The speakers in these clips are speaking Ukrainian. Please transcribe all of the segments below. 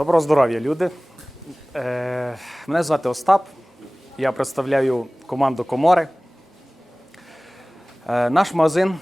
Доброго здоров'я, люди. Е, мене звати Остап. Я представляю команду Комори. Е, наш магазин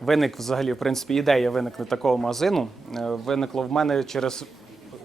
виник взагалі, в принципі, ідея виникне такого магазину. Е, виникло в мене через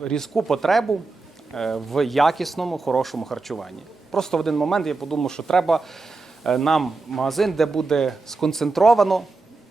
різку потребу е, в якісному, хорошому харчуванні. Просто в один момент я подумав, що треба е, нам магазин, де буде сконцентровано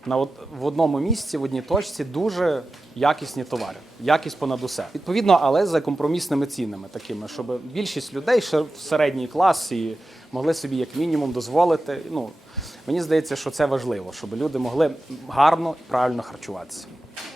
на от, в одному місці, в одній точці дуже якісні товари, якість понад усе. Відповідно, але за компромісними цінами, такими, щоб більшість людей ще в середній клас і могли собі як мінімум дозволити. Ну мені здається, що це важливо, щоб люди могли гарно і правильно харчуватися.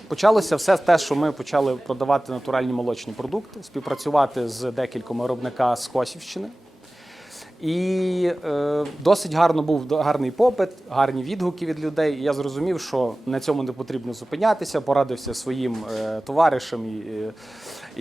Почалося все те, що ми почали продавати натуральні молочні продукти, співпрацювати з декількома виробника з Косівщини. І е, досить гарно був гарний попит, гарні відгуки від людей. І я зрозумів, що на цьому не потрібно зупинятися. Порадився своїм е, товаришам і,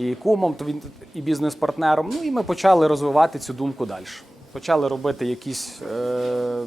і, він і бізнес-партнером. Ну і ми почали розвивати цю думку далі. Почали робити якісь, е,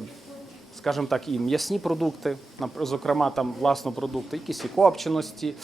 скажімо так, і м'ясні продукти, зокрема там власно продукти, якісь і копченості,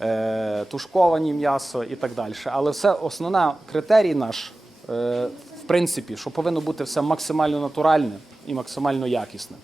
е, тушковані м'ясо і так далі. Але все основна критерій наш. е, в принципі, що повинно бути все максимально натуральне і максимально якісне.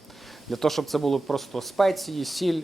Для того, щоб це було просто спеції, сіль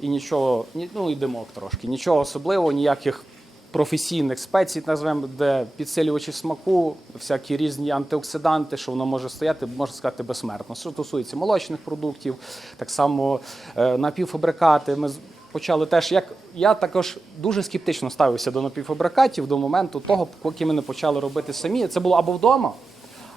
і нічого, ні- ну і димок трошки, нічого особливого, ніяких професійних спецій, називаємо, де підсилювачі смаку, всякі різні антиоксиданти, що воно може стояти, можна сказати, безсмертно. Що стосується молочних продуктів, так само е, напівфабрикати. Ми почали теж, як я також дуже скептично ставився до напівфабрикатів до моменту того, поки ми не почали робити самі. Це було або вдома,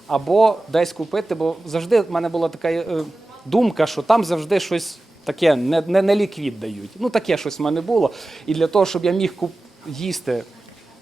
або десь купити, бо завжди в мене була така е, думка, що там завжди щось таке не, не, не ліквід дають. Ну таке щось в мене було. І для того, щоб я міг куп- їсти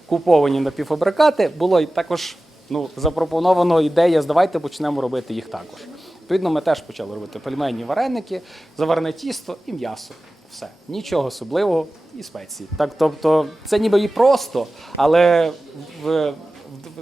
куповані напівфабрикати, було також ну, запропоновано ідея, давайте почнемо робити їх також. Відповідно, ми теж почали робити пельмені вареники, заварне тісто і м'ясо. Все, нічого особливого і спеції. Так, тобто, це ніби і просто, але в,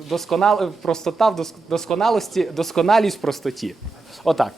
досконал... простота в досконалості, досконалість в простоті. Отак.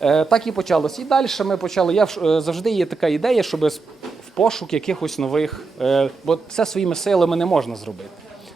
Е, так і почалося. І далі ми почали. Я е, завжди є така ідея, щоб в пошук якихось нових, е, бо це своїми силами не можна зробити.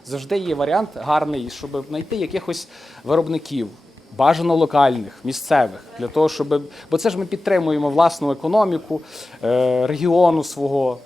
Завжди є варіант гарний, щоб знайти якихось виробників, бажано локальних, місцевих, для того, щоб. Бо це ж ми підтримуємо власну економіку е, регіону свого,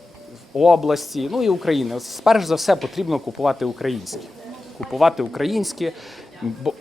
області, ну і України. Перш за все потрібно купувати українське. Купувати українське,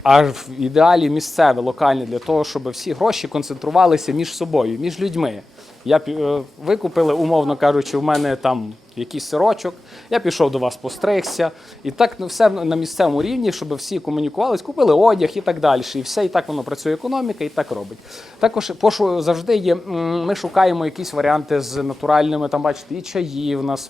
а в ідеалі місцеве, локальне, для того, щоб всі гроші концентрувалися між собою, між людьми. Я е, ви купили, умовно кажучи, у мене там якийсь сирочок, я пішов до вас, постригся. І так ну, все на місцевому рівні, щоб всі комунікувалися, купили одяг і так далі. І все, і так воно працює економіка, і так робить. Також пошу завжди є. Ми шукаємо якісь варіанти з натуральними. Там бачите, і чаї в нас.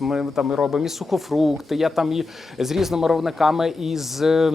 Ми там і робимо і сухофрукти. Я там і з різними виробниками, і з.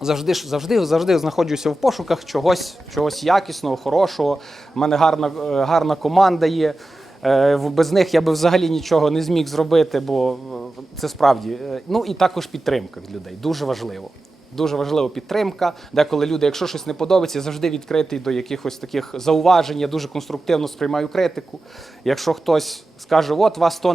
Завжди завжди завжди знаходжуся в пошуках чогось, чогось якісного, хорошого. У мене гарна, е, гарна команда є. Е, Без них я би взагалі нічого не зміг зробити, бо е, це справді. е, Ну і також підтримка від людей. Дуже важливо. Дуже важлива підтримка. Деколи люди, якщо щось не подобається, завжди відкритий до якихось таких зауважень. Я дуже конструктивно сприймаю критику. Якщо хтось скаже, от вас то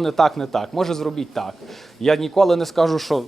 не так, не так, може зробіть так. Я ніколи не скажу, що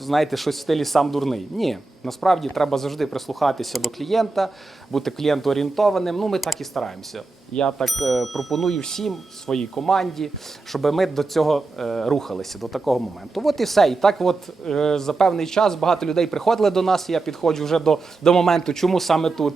знаєте, щось в стилі сам дурний. Ні, насправді треба завжди прислухатися до клієнта, бути клієнтоорієнтованим. Ну, ми так і стараємося. Я так е, пропоную всім своїй команді, щоб ми до цього е, рухалися, до такого моменту. От і все. І так, от е, за певний час багато людей приходили до нас. Я підходжу вже до, до моменту, чому саме тут.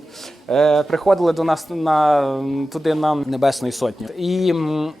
Приходили до нас на туди на Небесної Сотні. І,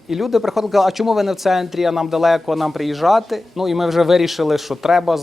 і люди приходили, казали, а чому ви не в центрі, а нам далеко, нам приїжджати. Ну і ми вже вирішили, що треба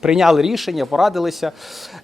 прийняли рішення, порадилися.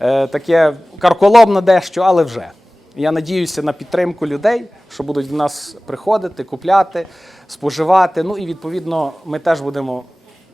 Е, таке карколомно дещо, але вже. Я надіюся на підтримку людей, що будуть до нас приходити, купляти, споживати. Ну і відповідно ми теж будемо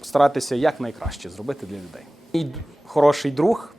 старатися якнайкраще зробити для людей. Мій хороший друг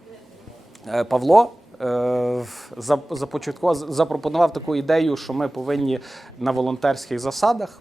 е, Павло е, за- започаткував, запропонував таку ідею, що ми повинні на волонтерських засадах.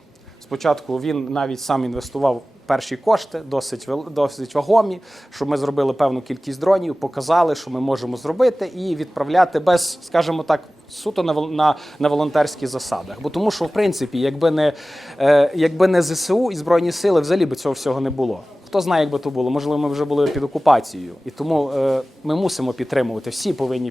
Спочатку він навіть сам інвестував перші кошти, досить досить вагомі, щоб ми зробили певну кількість дронів, показали, що ми можемо зробити, і відправляти без, скажімо так, суто на, на, на волонтерських засадах. Бо тому, що в принципі, якби не, е, якби не ЗСУ і Збройні сили, взагалі би цього всього не було. Хто знає, як би то було, можливо, ми вже були під окупацією. І тому е, ми мусимо підтримувати. Всі повинні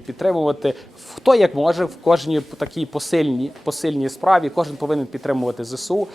підтримувати. Хто як може, в кожній такій посильній, посильній справі, кожен повинен підтримувати ЗСУ.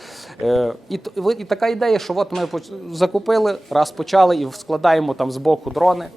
Е, і, і така ідея, що от ми закупили, раз почали і складаємо там з боку дрони.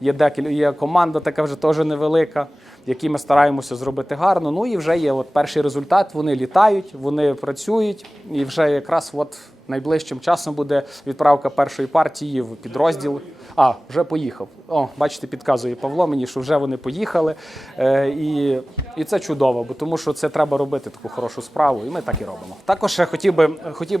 Є декіль, є команда, така вже теж невелика, які ми стараємося зробити гарно. Ну і вже є от перший результат. Вони літають, вони працюють, і вже якраз от найближчим часом буде відправка першої партії в підрозділ. А, вже поїхав. О, бачите, підказує Павло мені, що вже вони поїхали. Е, і, і це чудово, бо тому що це треба робити таку хорошу справу, і ми так і робимо. Також ще хотів би, хотів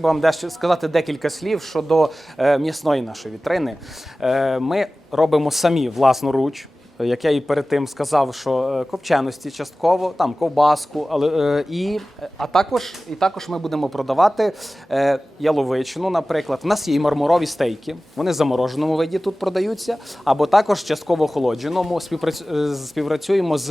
би вам дещо сказати декілька слів щодо е, м'ясної нашої вітрини. Е, ми робимо самі власноруч. Як я і перед тим сказав, що е, копченості частково, там ковбаску, але е, і а також і також ми будемо продавати е, яловичину. Наприклад, у нас є і мармурові стейки. Вони в замороженому виді тут продаються, або також частково охолодженому. Співпрац- співпрацюємо з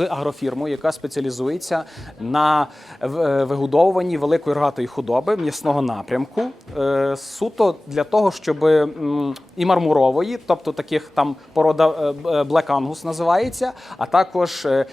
агрофірмою, яка спеціалізується на вигодовуванні великої рогатої худоби м'ясного напрямку. Суто для того, щоб і мармурової, тобто таких там порода Black Angus називається, а також е,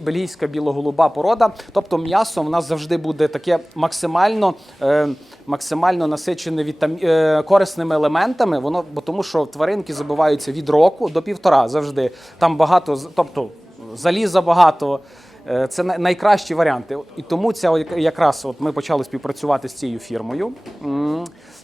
бельгійська білоголуба порода. Тобто м'ясо в нас завжди буде таке максимально, е, максимально насичене вітам... е, корисними елементами. Воно, бо тому що тваринки забиваються від року до півтора завжди. Там багато, тобто заліза багато. Е, Це най- найкращі варіанти. І тому ця якраз от ми почали співпрацювати з цією фірмою,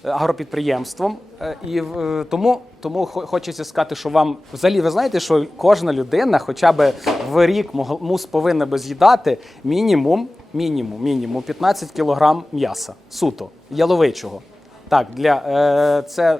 агропідприємством. Е, І е, тому, тому хо- хочеться сказати, що вам взагалі ви знаєте, що кожна людина хоча б в рік мус повинна би з'їдати мінімум, мінімум, мінімум 15 кілограм м'яса суто яловичого. Так, для це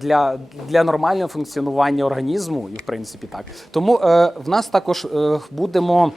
для, для нормального функціонування організму, і в принципі так. Тому е, в нас також е, будемо.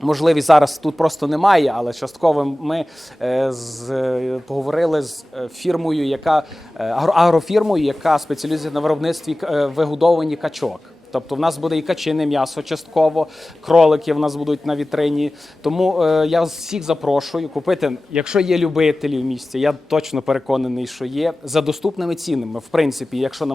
Можливість зараз тут просто немає, але частково ми е, з, поговорили з е, фірмою, яка е, агро- агрофірмою, яка спеціалізується на виробництві вигодовані качок. Тобто в нас буде і качине м'ясо частково, кролики в нас будуть на вітрині. Тому е, я всіх запрошую купити, якщо є любителі в місті, я точно переконаний, що є за доступними цінами. В принципі, якщо на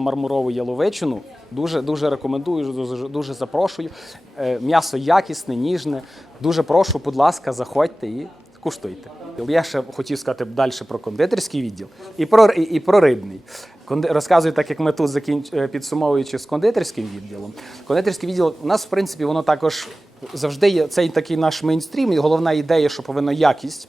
мармурову яловичину, дуже дуже рекомендую, дуже, дуже запрошую. Е, м'ясо якісне, ніжне. Дуже прошу, будь ласка, заходьте і куштуйте. Я ще хотів сказати далі про кондитерський відділ і про, і, і про рибний. Розказую так, як ми тут закінч... е, підсумовуючи з кондитерським відділом. Кондитерський відділ у нас, в принципі, воно також завжди є цей такий наш мейнстрім, і головна ідея, що повинна якість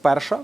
перша.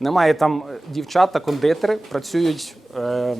Немає там е, дівчата, кондитери працюють. Е...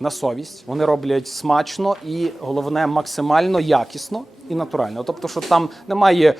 На совість вони роблять смачно і головне максимально якісно і натурально. Тобто, що там немає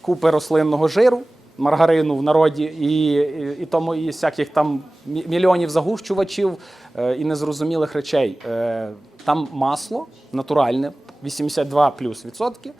купи рослинного жиру, маргарину в народі і, і, і тому і всяких там мільйонів загущувачів е, і незрозумілих речей. Е, там масло натуральне, 82 плюс відсотки,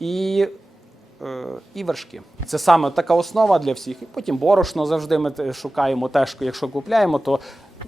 і, е, і вершки. Це саме така основа для всіх. І потім борошно завжди ми шукаємо теж, якщо купляємо, то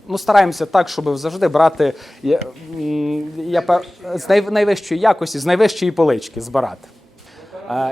ну, стараємося так, щоб завжди брати я, я, з най- найвищої якості, з найвищої полички збирати.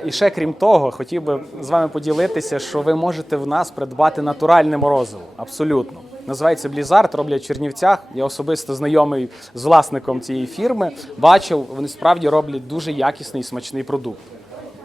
І ще крім того, хотів би з вами поділитися, що ви можете в нас придбати натуральне морозиво. Абсолютно. Називається Blizzard, роблять в Чернівцях. Я особисто знайомий з власником цієї фірми. Бачив, вони справді роблять дуже якісний і смачний продукт.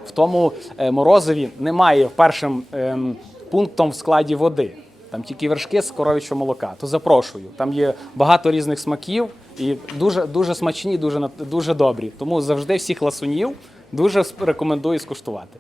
В тому е, морозиві немає першим ем, пунктом в складі води. Там тільки вершки з коров'ячого молока. То запрошую. Там є багато різних смаків і дуже, дуже смачні, дуже, дуже добрі. Тому завжди всіх ласунів дуже рекомендую скуштувати.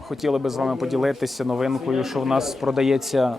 Хотіли би з вами поділитися новинкою, що в нас продається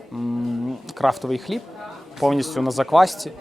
крафтовий хліб повністю на заквасці,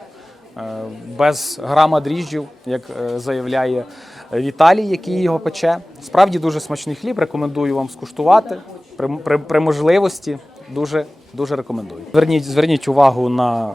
е, без грама дріжджів, як е, заявляє Віталій, який його пече. Справді дуже смачний хліб. Рекомендую вам скуштувати при, при, при можливості. Дуже дуже рекомендую. Зверніть, зверніть увагу на е,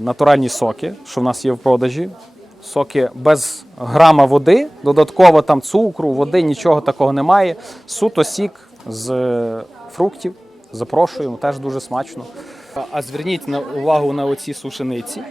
натуральні соки, що в нас є в продажі. Соки без грама води, додатково там цукру, води, нічого такого немає. Суто сік з е, фруктів. Запрошуємо, теж дуже смачно. А- зверніть на увагу на оці сушениці,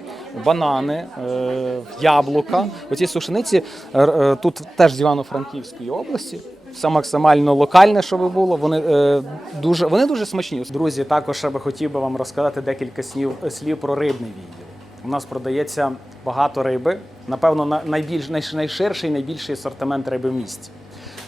банани, е, яблука. Оці сушениці е, тут теж з Івано-Франківської області. Все максимально локальне, щоб було. Вони е, дуже вони дуже смачні. Друзі, також я би хотів би вам розказати декілька слів, слів про рибний відділ. У нас продається багато риби. Напевно, найбільш найш- найширший, найбільший асортимент риби в місті.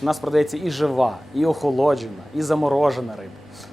У нас продається і жива, і охолоджена, і заморожена риба.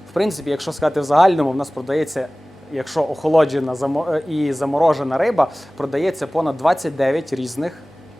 В принципі, якщо сказати в загальному, в нас продається, якщо охолоджена е, і заморожена риба, продається понад 29 різних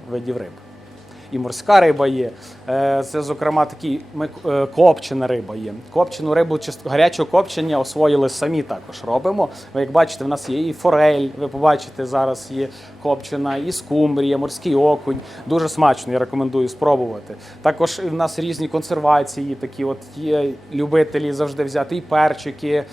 видів риб. І морська риба є. Е, Це, зокрема, такі е, копчена риба є. Копчену рибу гарячого копчення освоїли самі також робимо. Ви як бачите, в нас є і форель. Ви побачите, зараз є копчена, і скумбрія, морський окунь. Дуже смачно, я рекомендую спробувати. Також в нас різні консервації, такі от є любителі завжди взяти і перчики,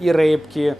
і- рибки.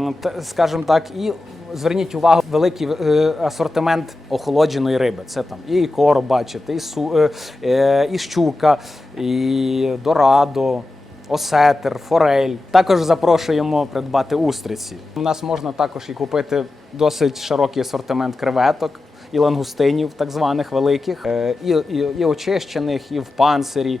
Скажімо так, і зверніть увагу, великий е, асортимент охолодженої риби. Це там і короб, бачите, і, су, е, е, і щука, і дорадо, осетер, форель. Також запрошуємо придбати устриці. У нас можна також і купити досить широкий асортимент креветок. І лангустинів, так званих великих, і, і, і очищених, і в панцирі.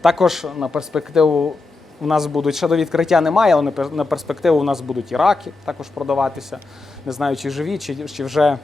Також на перспективу у нас будуть ще до відкриття немає, але на перспективу у нас будуть і раки також продаватися. Не знаю, чи живі, чи, чи вже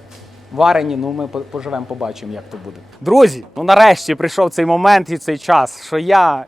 варені. Ну ми поживемо, побачимо, як то буде. Друзі, ну нарешті прийшов цей момент і цей час, що я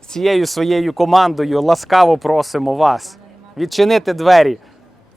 цією своєю командою ласкаво просимо вас відчинити двері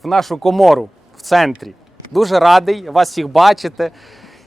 в нашу комору в центрі. Дуже радий вас всіх бачити.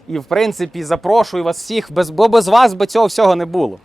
І, в принципі, запрошую вас всіх, бо без вас би цього всього не було.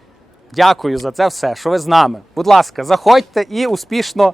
Дякую за це все, що ви з нами. Будь ласка, заходьте і успішно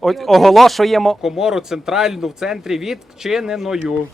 о- оголошуємо комору центральну в центрі відчиненою.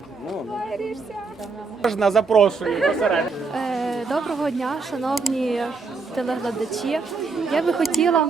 Можна запрошую посередині. Е, Доброго дня, шановні телеглядачі. Я би хотіла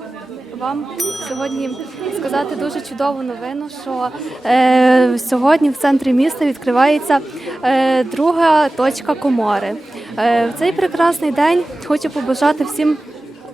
вам сьогодні сказати дуже чудову новину, що е, сьогодні в центрі міста відкривається е, друга точка комори. Е, в цей прекрасний день хочу побажати всім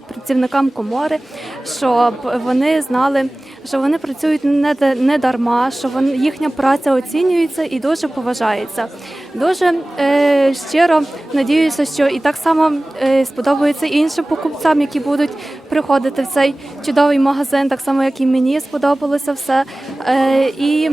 працівникам комори, щоб вони знали, що вони працюють не, дарма, що вони, їхня праця оцінюється і дуже поважається. Дуже е, щиро надіюся, що і так само е, сподобається іншим покупцям, які будуть приходити в цей чудовий магазин, так само як і мені сподобалося все. Е, і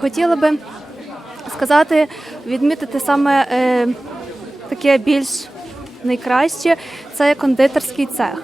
хотіла би сказати, відмітити саме е, таке більш найкраще це кондитерський цех.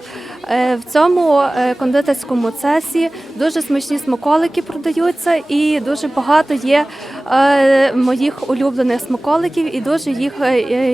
Е, В цьому е, кондитерському цесі дуже смачні смаколики продаються, і дуже багато є е, моїх улюблених смаколиків, і дуже їх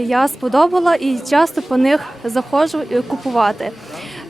я сподобала і часто по них заходжу купувати.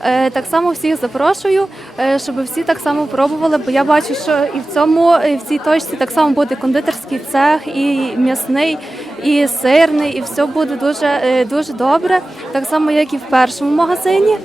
Е, Так само всіх запрошую, е, щоб всі так само пробували, бо я бачу, що і в цьому і в цій точці так само буде кондитерський цех, і м'ясний, і сирний, і все буде дуже, е, дуже добре, так само як і в першому магазині.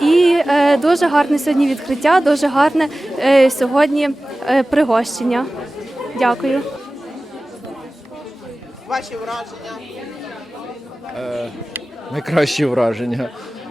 І дуже гарне сьогодні відкриття, дуже гарне сьогодні пригощення. Дякую. Ваші враження. Найкращі враження.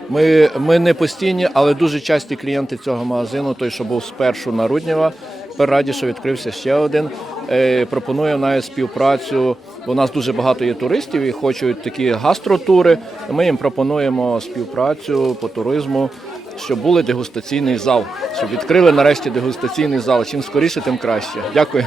Ми, ми не постійні, але дуже часті клієнти цього магазину, той, що був спершу на Руднєва. Раді, що відкрився ще один. Е, пропонує навіть співпрацю, бо у нас дуже багато є туристів і хочуть такі гастротури. Ми їм пропонуємо співпрацю по туризму, щоб були дегустаційний зал, щоб відкрили нарешті дегустаційний зал. Чим скоріше, тим краще. Дякую.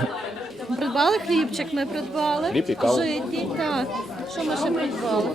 Придбали хлібчик, ми придбали. Хліб і каву. Житній, так. Що ми ще придбали?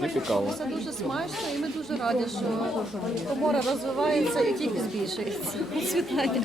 Хліб і каву. Це дуже смачно і ми дуже раді, що комора розвивається і тільки збільшується. Світлання.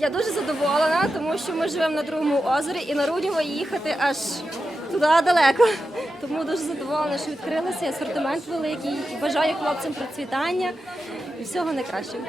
Я дуже задоволена, тому що ми живемо на другому озері і на Руднєво їхати аж туди далеко. Тому дуже задоволена, що відкрилися, асортимент великий. Бажаю хлопцям процвітання і всього найкращого.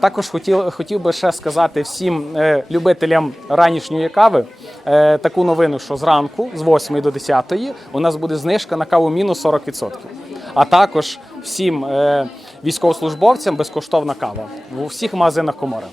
Також хотів, хотів би ще сказати всім е, любителям ранішньої кави е, таку новину, що зранку з 8 до 10 у нас буде знижка на каву мінус 40%. А також всім е, військовослужбовцям безкоштовна кава в усіх магазинах Комора.